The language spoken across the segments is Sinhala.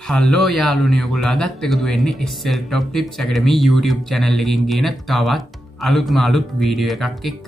හල්ලෝ යාලුනයකුල අදත් එකතු වෙන්නේ එස්සල් ටොප් ටිප් සැකටම YouTube චැනල් එකින් ගෙන තවත් අලුත් මාලුත් වීඩියෝ එකක්. එක්ක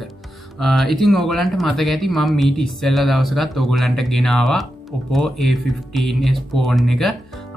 ඉතින් ඕගලන්ට මතක ඇති මං මීට ඉස්සල්ල දවසකත් ඔගොලන්ට ගෙනවා ඔපෝ A15 ස්පෝන් එක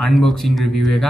අන්බොක්සින් රිවිය එකක්.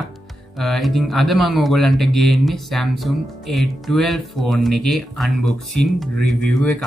ඉතින් අද මං ඕගොලන්ට ගේන්නේ සැම්සුන් A12 ෆෝන් එක අන්බොක්සින් රිවිය එකක්.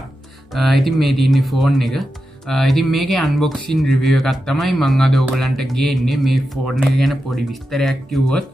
ඉතින් මේ තින්නේ ෆෝන් එක. ඉතින් මේක අන්බොක්සින් රිවිය එකත් තමයි මං අද ඕගලන්ට ගේන්නේ. මේ ෆෝර්න එක ගැන පොඩි විස්තරයක් කිව්වොත්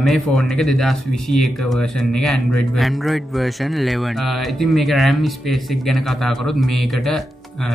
මේ ෆෝන් එක දෙදස් විසි එක වර්ෂන් එක ඇන්ඩරෝඩ් Android version 11 ඉතින් මේක රෑම් ස්පේසික් ගැන කතාකරොත් මේකට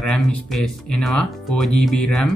රෑම් ස්පේස් එනවා 4GB රෑම්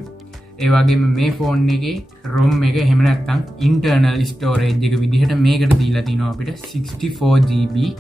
ඒවගේම මේ ෆෝන් එක රොම් එක හෙමනත්තම් ඉන්ටර්නල් ස්ටෝරේජ් එක විදිහට මේකට දීලා තිනවා අපිට 64GB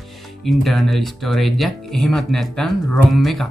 ඉන්ටර්නල් ස්ටෝරේජ්ජක් එහෙමත් නැත්තම් රොම් එකක්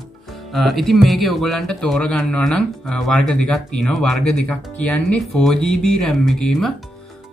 ඉතින් මේක ඔගොලන්ට තෝරගන්නවා නම් වර්ග දෙකක් තියන වර්ග දෙකක් කියන්නේ 4GB රැම්ම එකීම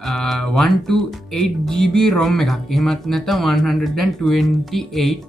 128GB රොම් එකක්. එහමත් නැත 128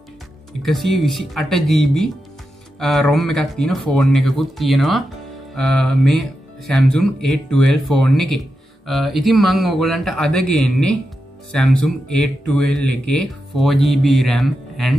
එකසී විසි අට GB රොම් එකක් තියෙන ෆෝන් එකකුත් තියෙනවා. මේ සැම්සුම් 812 ෆෝන් එක. ඉතින් මං ඔගොලන්ට අදගන්නේ සැම්සුම් 812 එකේ 4GB RAM and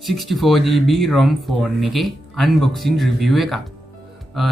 64GB ROM phone එක. අන්බොක්සින් රිවිය එකක්.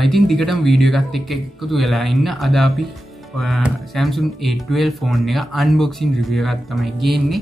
ඉතින් දිගටම වීඩියෝ එකත් එක්ක එකතු වෙලා ඉන්න. අදාපි සැම්සුන් 812 ෆෝන් එක අන්බොක්සින් රිවිය එකත් තමයි ගන්නේ.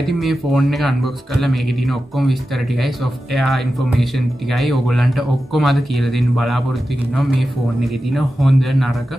ඉතින් මේ ෆෝන් එක අන්බොක්ස් කරල මේක තින ඔක්කොම විස්තර ටිකයි සොෆ්ටයා ඉන්ෆෝර්මේෂන් ටිකයි. ඔගොල්ලන්ට ඔක්කොම අද කියලදින් බලාපොරොත්තුකින්න මේ ෆෝන් එක තින හොඳ නරක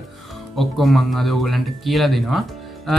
ඔක්කොම් මං අද ඔගොලන්ට කියලා දෙනවා.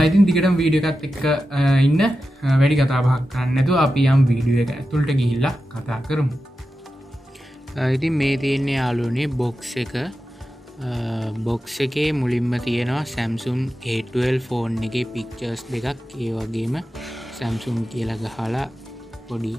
ඉතින් දිගටම වීඩිය එකත් එක්ක ඉන්න. වැඩි කතාබහක් කරන්න නැතු අපි යම් වීඩිය එක ඇතුළට ගිහිල්ලා කතා කරමු. ඉතින් මේ තියෙන්නේ යාලුනේ බොක්ස් එක. බොක්ස් එකේ මුලින්ම තියෙනවා සැම්සුම් A12 ෆෝන් එක පික්චර්ස් දෙකක්. ඒ වගේම සැම්සුම් කියලා ගහලා පොඩි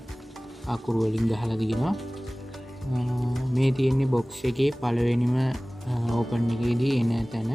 අකුරුවලින් ගහලා තියෙනවා මේ තියෙන්නේ බොක්ස් එකේ පලවෙනිම ඕපන් එකේදී එන තැන.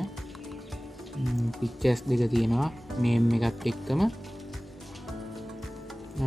පික්චස් දෙක තියෙනවා. නේම් එකත් එක්කම.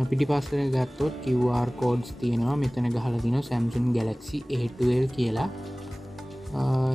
පිටි පස්සන ගත්තොත් QR කෝඩ්ස් තියෙනවා. මෙතන ගහල තින සැම්සුන් ගැලක්සි A12 කියලා.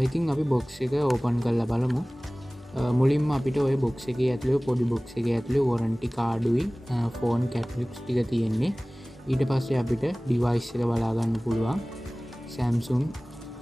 ඉතින් අපි බොක්ස් එක ඕපන් කල්ල බලමු. මුලින්ම අපිට ඔය බොක්ස එක ඇතුලේ පොඩි බොක්ස එක ඇතුළේ වරන්ටි කාඩුයි ෆෝන් කැටලික්ස් ටික තියෙන්නේ. ඊට පස්සේ අපිට ඩිවයිස් එක බලාගන්න පුළුවන්. සැම්සුන්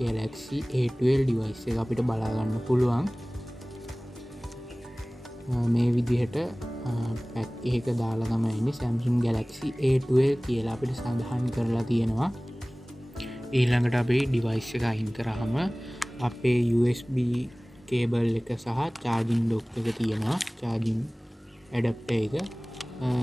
ගැලක්සි A12 ඩිවයිස් එක අපිට බලාගන්න පුළුවන්. මේ විදිහට පැක් ඒක දාලා තමයින්න සැම්සුම් ගැලක්සි A12 කියලා අපිට සඳහන් කරලා තියෙනවා. ඊළඟට අපේ ඩිවයිස් එක අහින් කරහම අපේ USB කේබල් එක සහ චාජින් ඩොක් එක තියෙනවා. චාජින් ඇඩප්ට එක.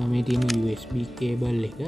මේ තියෙන USB කේබල් එක.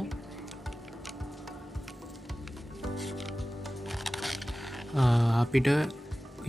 අපිට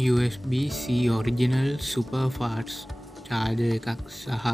USB-C ඔරිජිනල් සුපර්ෆාර්ටස් චාර්ජ එකක් සහ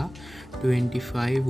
25V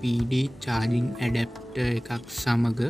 PD චාර්ජිං ඇඩප්ට එකක් සමඟ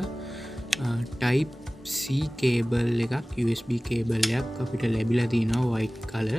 ටයිප් C කේබල් එකක් USB කේබල්ලයක් අපිට ලැබිලා තියෙනවා වයිට් කල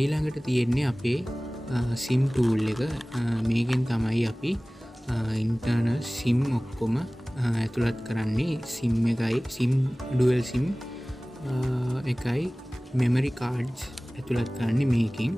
ඊළඟට තියෙන්නේ අපේ සිම් ටූල් එක. මේකෙන් තමයි අපි ඉන්ටර්න සිම් ඔක්කොම ඇතුළත් කරන්නේ සිම් එකයි සිම් ඩුවල් සිම් එකයි මෙමරි කාඩ්ස් ඇතුළත් කරන්නේ මේකින්.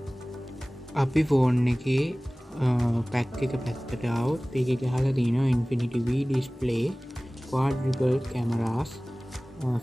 අපි ෆෝන් එක පැක් එක පැත්තට අවුත් එක ගහල තින infinity V display quadruple cameras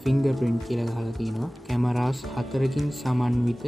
fingerprint කියල ගහල තියෙනවා කැමරාස් හතරකින් සමන්විත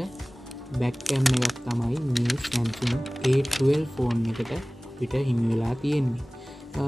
බැක්කැම් එකක් තමයි මේ සැම්සුම් A12 ෆෝන් එකට පිට හිමිවෙලා තියෙන්නේ.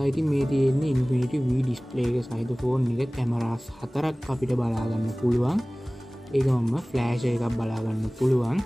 ඉති මේ තියෙන්නේ ඉන්ෆිනිට වී ඩිස්පලේක සහිත ෆෝන් එක. කැමරාස් හතරක් අපිට බලාගන්න පුළුවන්. ඒකමම ෆ්ලෑෂ එකක් බලාගන්න පුළුවන්.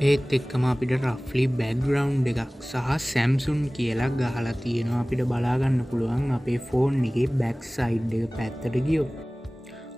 ඒත් එක්කම අපිට රෆ්ලි බැග්‍රවන්් එකක් සහ සැම්සුන් කියලා ගහලා තියෙනවා. අපිට බලාගන්න පුළුවන් අපේ ෆෝන් එක බැක් සයිඩ් එක පැත්තට ගියෝ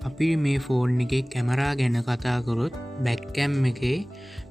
අපි මේ ෆෝන් එක කැමරා ගැන කතාකොරොත් බැක්කැම් එකේ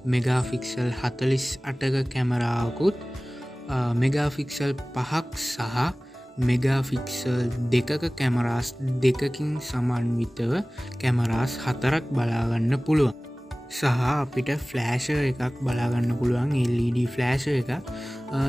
මෙගාෆික්සල් හතලිස් අටක කැමරාවකුත් මෙගාෆික්සල් පහක් සහ මෙගාෆික්සල් දෙකක කැමරාස් දෙකකින් සමන්විතව කැමරාස් හතරක් බලාගන්න පුළුවන්. සහ අපිට ෆ්ලෑෂ එකක් බලාගන්න පුළුවන් LED ෆ්ලෑෂ එක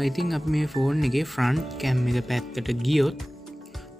ඉතින් අප මේ ෆෝන් එක ෆ්‍රන්ට් කැම් එක පැත්තට ගියොත්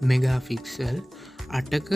මෙගාෆික්සල් අටක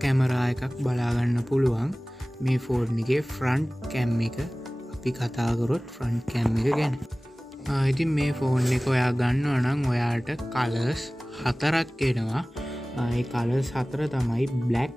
කැමරා එකක් බලාගන්න පුළුවන්. මේ ෆෝර්න් එක ෆ්‍රන්ට් කැම් එක අපි කතාකරොත් ෆ්‍රන්් කැම් එක ගැන. ඉතින් මේ ෆෝන් එක ඔයා ගන්න නම් ඔයාට කලස් හතරක් එනවා. ඒ කලස් හතර තමයි බ්ලක්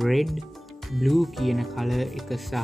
රෙඩ් බ්ලූ කියන කල එක සහ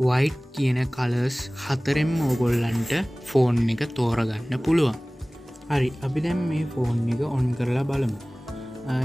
වයිට් කියන කලස් හතරෙන්ම ඕගොල්ලන්ට ෆෝන් එක තෝරගන්න පුළුවන්. හරි අපි දැම් මේ ෆෝන් එක ඔන් කරලා බලමු.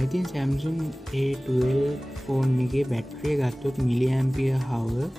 ඉතින් සැම්සුන් ඒ12 ෆෝන් එක බැට්‍රිය ගත්තොත් මිලියම්පිය හව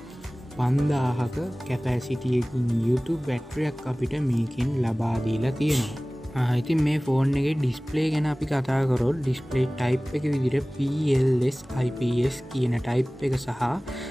පන්දාහක කැපෑසිටියකින් යුතු බැට්‍රියක් අපිට මේකින් ලබාදීලා තියෙනවා. ඉතින් මේ ෆෝන් එක ඩිස්පලේ ගැන අපි කතා කරොත් ඩිස්පලේ ටයිප් එක විදිර PLS IPS කියන ටයිප් එක සහ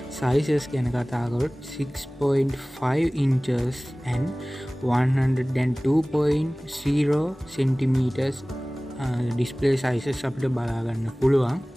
සයිසස් ගැන කතාකරොත් 6.5 inches and 102.0 centimetres display sizes අපිට බලාගන්න පුළුවන්.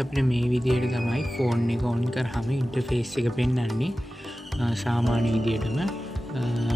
අපට මේ විදියට තමයි ෆෝන් එක ඔන් කරහම ඉන්ටෆේස් එක පෙන්න්නන්නේ සාමාන්‍ය විදියටම.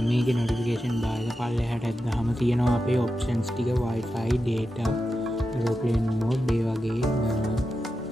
මේක නොටිකේෂන් බාල පල්ල හැට ඇදහම තියෙනවා අපේ ඔප්ෂන්ස් ටික. වයිෆයි ඩේට රෝපලන් මෝඩ් බේ වගේ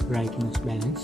බ්‍රයිටනස් බැලන්ස්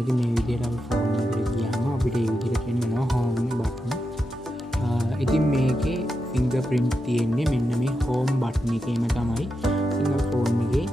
ඉති මේ විදියට ෆෝන් ගියම අපිට විදිර පෙන්න්නවා හෝම බටන ඉතින් මේකේ ෆිංග ප්‍රින්ට් තියෙන්නේ මෙන්න මේ හෝම් බට්න එකේම තමයි. ෆෝන්ගේ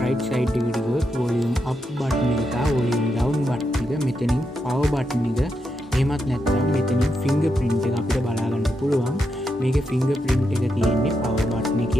රයිට් සයිඩ් එකටගොත් වොලියම් අප් බට්න එක වොලියම් ඩවන් බට්නික මෙතනින් පව බට්නික ඒමත් නැත්තම් මෙතනින් ෆිංග පින්ට් එක අපිට බලාගන්න පුළුවන්. මේක ෆිංග පින්ට් එක තියෙන්නේ පව බට්න එක.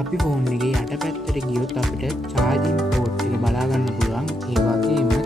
අපි ෆෝන් එක යට පැත්තට ගියොත් අපිට චාජින් පෝට් එක බලාගන්න පුළුවන්. ඒවගේම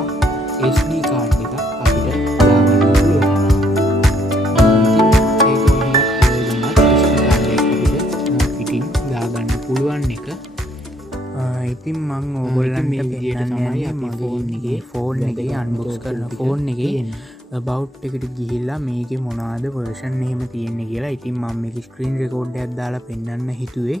බෞට් එකට ගිහිල්ලා මේක මොනාද වර්ෂන් එහෙම තියෙන්නේ කියලා. ඉතින් මම මේ ස්ක්‍රීන් රෙකෝඩ් ඇත්දාලා පෙන්න්න හිතුවේ.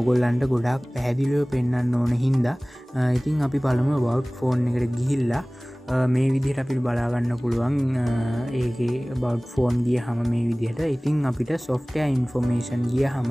ඔගොල්ලන්ට ගොඩක් පැහැදිලිව පෙන්න්න ඕන හින්දා. ඉතින් අපි පළම බෞට් ෆෝන් එකට ගිහිල්ලා. මේ විදිහට අපිට බලාගන්න පුළුවන් ඒගේ බෞට් ෆෝන් ගිය හම මේ විදිහට. ඉතින් අපිට සොෆ්ටය ඉන්ෆෝර්මේෂන් ගිය හම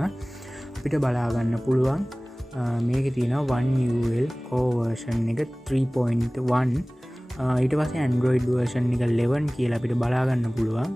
අපිට බලාගන්න පුළුවන්. මේක තියෙන 1UL කෝවර්ෂන් එක 3.1 ඊට පස්සේ ඇන්ඩරෝයිඩ් වර්ෂන් එක ලෙවන් කියලා අපිට බලාගන්න පුළුවන්.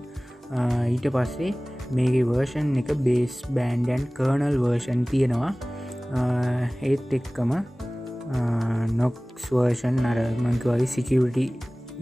ඊට පස්සේ මේක වර්ෂන් එක බේස් බෑන්ඩන් කර්නල් වර්ෂන් තියෙනවා. ඒත් එක්කම නොක්ස් වර්ෂන් අරමංකවගේ සිකවිටි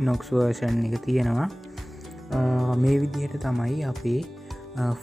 නොක්ස් වර්ෂන් එක තියෙනවා. මේ විදිහට තමයි අපේ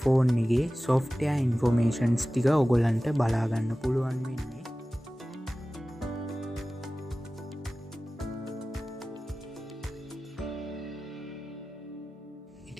ෆෝන් එක සොෆ්ටය ඉන්ෆෝර්මේෂන්ස් ටික ඔගොල්ලන්ට බලාගන්න පුළුවන් වෙන්නේ.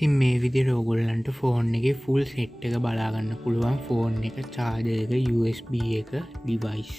ඉතින් මේ විදිර ඔගොල්ලන්ට ෆෝන් එක ෆුල් සෙට් එක බලාගන්න පුළුවන්. ෆෝන් එක චාජයක USB එක ඩිවයිස්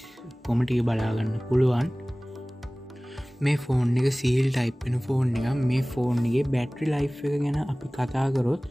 කොමටික බලාගන්න පුළුවන්. මේ ෆෝන් එක සීල් ටයිප්ෙන ෆෝන් එක මේ ෆෝන් එක බැට්‍රි ලයි් එක ගැන අපි කතාකරොත්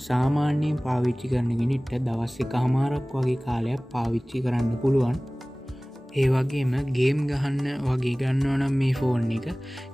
සාමාන්‍යයෙන් පාවිච්චි කරනගෙනට දවස්ස එක හමාරක් වගේ කාලයක් පාවිච්චි කරන්න පුළුවන්. ඒ වගේම ගේම් ගහන්න වගේ ගන්නවනම් මේ ෆෝන් එක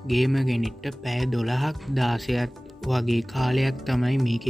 ගේම ගෙනෙට්ට පෑ දොළහක් දාසයත් වගේ කාලයක් තමයි මේක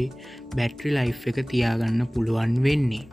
බැට්‍රි ලයි් එක තියාගන්න පුළුවන් වෙන්නේ.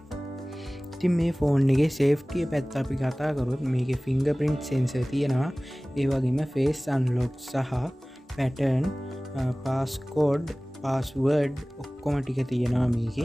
ඉතින් මේ ෆෝන් එක සේෆ්ටිය පැත් අපි කතාකරොත් මේක ෆිංග පින්ට් සෙන්ස තියෙනවා ඒවගේම ෆේස් අන්ලොක් සහ පැටර්න් පාස්කෝඩ් පාස්වර්ඩ් ඔක්කොම ටික තියෙනවා මේක.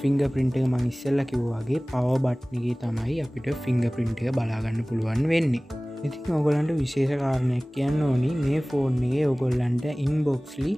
ෆිංග පින්ට එක මං ඉස්සල්ල කිව්වාගේ පව බට්නගේ තමයි අපිට ෆිංග පින්ට එක බලාගන්න පුළුවන් වෙන්නේ. ඉතින් ඔගොලන්ට විශේෂ කාරණයක් කියන්න ඕනි. මේ ෆෝන්ගේ ඔගොල්ලන්ට ඉන්බොක්ස්ලි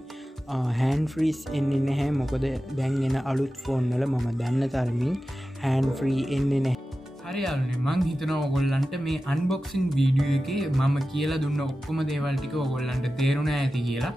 හැන් ෆ්‍රීස් එන්නේ නැහැ. මොකද දැන්ගෙන අලුත් ෆෝන්නල මම දන්න තරමින් හැන් ෆ්‍රී එන්නේ නැහැ. හරියාලනේ මං හිතන ඔගොල්ලන්ට මේ අන්බොක්සින් වීඩිය එක මම කියලා දුන්න ඔක්කොම දේවල්ටික ඔගොල්ලන්ට තේරුණ ඇති කියලා.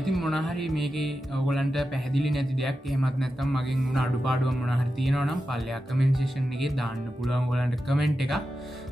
ඉතින් මොනහරි මේක ඔගලන්ට පැහදිලි නැති දෙයක් එමත් නැතම් මගින් වුණ අඩු පාඩුව මොනහර තියෙනවනම් පල්ලයක් කමෙන්ශේෂන් එක දාන්න පුළුවන් ගොලන්ට කමෙන්ට් එක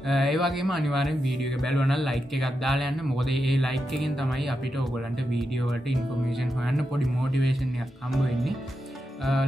ඒවගේ අනිවාරෙන් වීඩියක බැලවන ලයික් එකක් දාලයන්න මොද ඒ ලයික් එකෙන් තමයි අපිට ඔගොලන්ට වීඩියෝවට ඉන්ෆර්මේෂන් හොයන්න පොඩි මෝටිවේශන් හම්බ වෙන්නේ.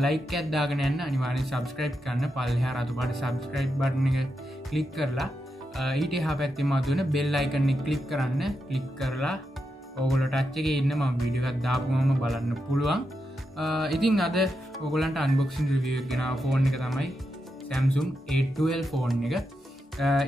ලයික් ඇත්දාගෙන යන්න. අනිවාරෙන් සබස්ක්‍රයිබ් කරන්න. පල්හ රතුපාට සබස්ක්‍රයිබ් බටන එක කලික් කරලා ඊට හ පැත්ති මතුවන බෙල් අයිකන්නේ කලික් කරන්න. කලික් කරලා ඕගොල ටච්චක ඉන්න ම විඩියගත් දාපුමම බලන්න පුළුවන්. ඉතින් අද ඔගලන්ට අන්බොක්සින් රිවිය ගෙන ෆෝන් එක තමයි සැම්සුම් 8ල් ෆෝන් එක.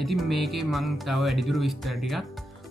ඉතින් මේක මං තව වැඩිදුරු විස්තරටික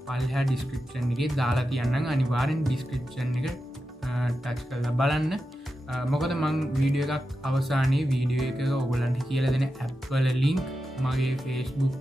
පල්හ ඩිස්ක්‍රපෂන් එක දාලා තියන්න අනිවාරෙන් ඩිස්ක්‍රපෂන් එක ටච් කරලා බලන්න. මොකද මං වීඩිය එකක් අවසානයේ වීඩියෝ එක ඔගොලන්ට කියල දෙන ඇප්වල ලිංක් මගේ ෆේස්බුක්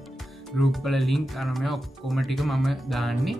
ගරුප්පල ලිංක් අනමය ඔක්කොමටික මම දාන්නේ.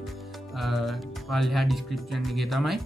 පල්හා ඩිස්ක්‍රපෂන් එක තමයි.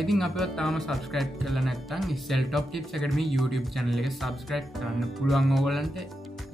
ඉතින් අප තාම සබස්ක්‍රයිප් කල නැත්තන් ඉස්සල් ටොප් ටිප් එකටම YouTube චනල එක සබස්ක්‍රයිප් කරන්න පුළුවන් ඕගලන්ට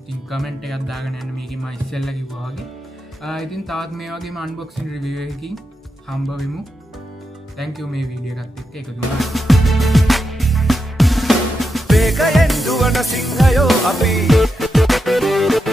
ඉතින් කමෙන්ට් එකත් දාගෙන යන්න මේක ම ඉස්සල්ල කිවාගේ ඉතින් තාත් මේ වගේ මන්බොක්සින් රිවියකින් හම්බවිමු තැංකව මේ වීඩිය එකත් එක්ක එකතුවා වේගයෙන් දුවන සිංහයෝ අපි.